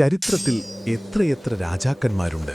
ചരിത്രത്തിൽ എത്രയെത്ര രാജാക്കന്മാരുണ്ട്?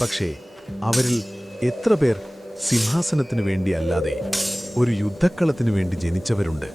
പക്ഷേ അവരിൽ എത്ര പേർ സിംഹാസനത്തിനു വേണ്ടി അല്ലാതെ ഒരു യുദ്ധക്കളത്തിനു വേണ്ടി ജനിച്ചവരുണ്ട്?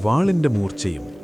വാളിന്റെ മൂർച്ചയും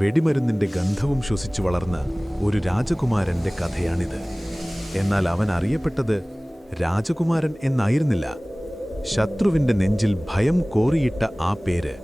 വെടിമരുന്നിന്റെ ഗന്ധവും ശ്വസിച്ചു വളർന്ന ഒരു രാജകുമാരന്റെ കഥയാണിത്. എന്നാൽ അവൻ അറിയപ്പെട്ടത് രാജകുമാരൻ എന്നായിരുന്നില്ല. ശത്രുവിന്റെ നെഞ്ചിൽ ഭയം കോറിയിട്ട ആ പേര്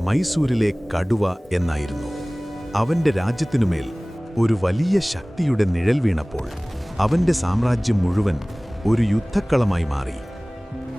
മൈസൂരിലെ കടുവ എന്നായിരുന്നു. അവന്റെ രാജ്യത്തിനുമേൽ ഒരു വലിയ ശക്തിയുടെ നിഴൽ വീണപ്പോൾ അവന്റെ സാമ്രാജ്യം മുഴുവൻ ഒരു യുദ്ധക്കളമായി മാറി.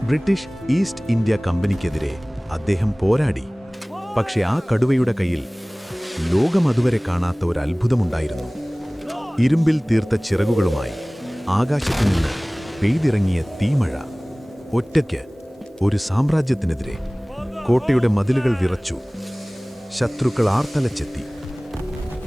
ബ്രിട്ടീഷ് ഈസ്റ്റ് ഇന്ത്യ കമ്പനിക്കെതിരെ അദ്ദേഹം പോരാടി. പക്ഷെ ആ കടുവയുടെ കയ്യിൽ ലോകം അതുവരെ കാണാത്ത ഒരു അത്ഭുതമുണ്ടായിരുന്നു. ഇരുമ്പിൽ തീർത്ത ചിറകുകളുമായി ആകാശത്തു നിന്ന് പെയ്തിറങ്ങിയ തീമഴ ഒറ്റയ്ക്ക് ഒരു സാമ്രാജ്യത്തിനെതിരെ കോട്ടയുടെ മതിലുകൾ വിറച്ചു. ശത്രുക്കൾ ആർത്തലച്ചെത്തി.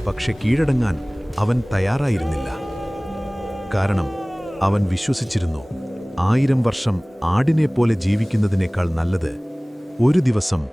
പക്ഷെ കീഴടങ്ങാൻ അവൻ തയ്യാറായിരുന്നില്ല. കാരണം അവൻ വിശ്വസിച്ചിരുന്നു ആയിരം വർഷം ആടിനെപ്പോലെ ജീവിക്കുന്നതിനേക്കാൾ നല്ലത് ഒരു ദിവസം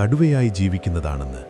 കടുവയായി ജീവിക്കുന്നതാണെന്ന്.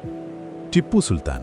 ടിപ്പു സുൽത്താൻ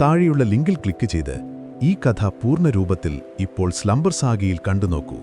താഴെയുള്ള ലിങ്കിൽ ക്ലിക്ക് ചെയ്ത് ഈ കഥ പൂർണ രൂപത്തിൽ ഇപ്പോൾ സ്ലംബർ സാഗിയിൽ കണ്ടുനോക്കൂ.